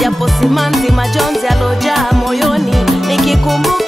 japo simanzi majonzi aloja moyoni, nikikumbuka